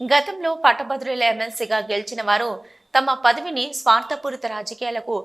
గతంలో పట్టభద్రుల ఎమ్మెల్సీగా గెలిచిన వారు తమ పదవిని స్వార్థపూరిత రాజకీయాలకు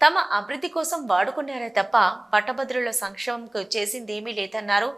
తమ అభివృద్ధి కోసం వాడుకున్నారే తప్ప పట్టభద్రుల సంక్షేమంకు చేసిందేమీ లేదన్నారు.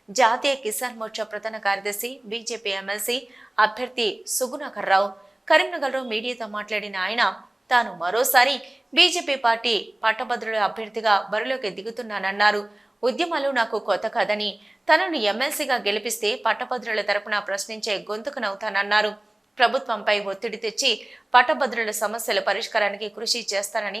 జాతీయ కిసాన్ మోర్చా ప్రధాన కార్యదర్శి బీజేపీ ఎమ్మెల్సీ అభ్యర్థి సుగుణాకర్ రావు. కరీంనగర్లో మీడియాతో మాట్లాడిన ఆయన తాను మరోసారి బీజేపీ పార్టీ పట్టభద్రుల అభ్యర్థిగా బరిలోకి దిగుతున్నానన్నారు. ఉద్యమాలు నాకు కొత్త కాదని తనను ఎమ్మెల్సీగా గెలిపిస్తే పట్టభద్రుల తరపున ప్రశ్నించే గొంతుకనవుతానన్నారు ప్రభుత్వంపై ఒత్తిడి తెచ్చి పట్టభద్రుల సమస్యల పరిష్కారానికి కృషి చేస్తానని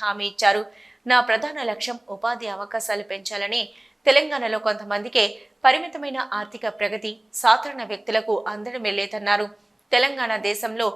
హామీ ఇచ్చారు. నా ప్రధాన లక్ష్యం ఉపాధి అవకాశాలు పెంచాలని తెలంగాణలో కొంతమందికే పరిమితమైన ఆర్థిక ప్రగతి సాధారణ వ్యక్తులకు అందడమే లేదన్నారు. తెలంగాణ దేశంలో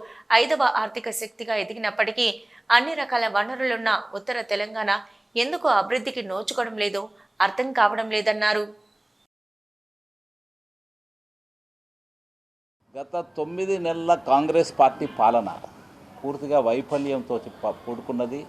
ఐదవ ఆర్థిక శక్తిగా ఎదిగినప్పటికీ అన్ని రకాల వనరులున్న ఉత్తర తెలంగాణ ఎందుకు అభివృద్ధికి నోచుకోవడం లేదో అర్థం కావడం లేదన్నారు. గత తొమ్మిది నెలల కాంగ్రెస్ పార్టీ పాలన పూర్తిగా వైఫల్యంతో కూడుకున్నది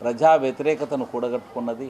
ప్రజా వ్యతిరేకతను కూడగట్టుకున్నది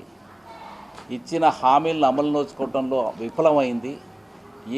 ఇచ్చిన హామీలను అమలు నోచుకోవడంలో విఫలమైంది.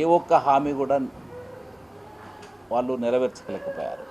ఏ ఒక్క హామీ కూడా వాళ్ళు నెరవేర్చలేకపోయారు.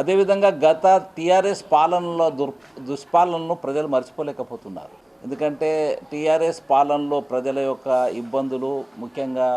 అదేవిధంగా గత టీఆర్ఎస్ పాలనలో దుర్ దుష్పాలనను ప్రజలు మర్చిపోలేకపోతున్నారు. ఎందుకంటే టీఆర్ఎస్ పాలనలో ప్రజల యొక్క ఇబ్బందులు ముఖ్యంగా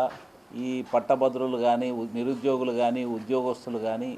ఈ పట్టభద్రులు కానీ నిరుద్యోగులు కానీ ఉద్యోగస్తులు కానీ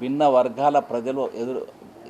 భిన్న వర్గాల ప్రజలు ఎదురు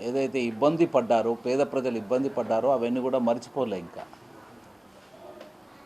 ఏదైతే ఇబ్బంది పడ్డారో పేద ప్రజలు ఇబ్బంది పడ్డారో అవన్నీ కూడా మర్చిపోలే ఇంకా.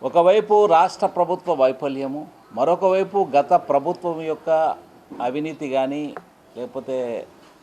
ఒకవైపు రాష్ట్ర ప్రభుత్వ వైఫల్యము మరొక వైపు గత ప్రభుత్వం యొక్క అవినీతి కానీ లేకపోతే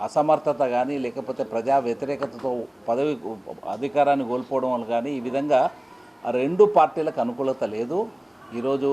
అసమర్థత కానీ లేకపోతే ప్రజా వ్యతిరేకతతో పదవి అధికారాన్ని కోల్పోవడం వల్ల కానీ ఈ విధంగా రెండు పార్టీలకు అనుకూలత లేదు. ఈరోజు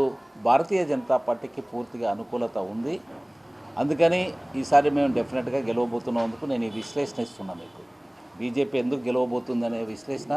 భారతీయ జనతా పార్టీకి పూర్తిగా అనుకూలత ఉంది. అందుకని ఈసారి మేము డెఫినెట్గా గెలవబోతున్నందుకు నేను ఈ విశ్లేషణ ఇస్తున్నా మీకు. బీజేపీ ఎందుకు గెలవబోతుందనే విశ్లేషణ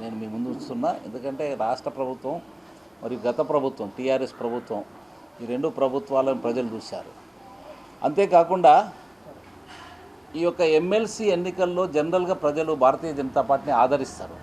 నేను మీ ముందు ఉంచుతున్నా. ఎందుకంటే రాష్ట్ర ప్రభుత్వం మరియు గత ప్రభుత్వం టీఆర్ఎస్ ప్రభుత్వం ఈ రెండు ప్రభుత్వాలను ప్రజలు చూశారు. అంతేకాకుండా ఈ యొక్క ఎమ్మెల్సీ ఎన్నికల్లో జనరల్గా ప్రజలు భారతీయ జనతా పార్టీని ఆదరిస్తారు.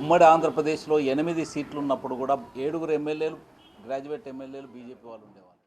ఉమ్మడి ఆంధ్రప్రదేశ్లో ఎనిమిది సీట్లు ఉన్నప్పుడు కూడా ఏడుగురు ఎమ్మెల్యేలు గ్రాడ్యుయేట్ ఎమ్మెల్యేలు బీజేపీ వాళ్ళు ఉండేవాళ్ళు.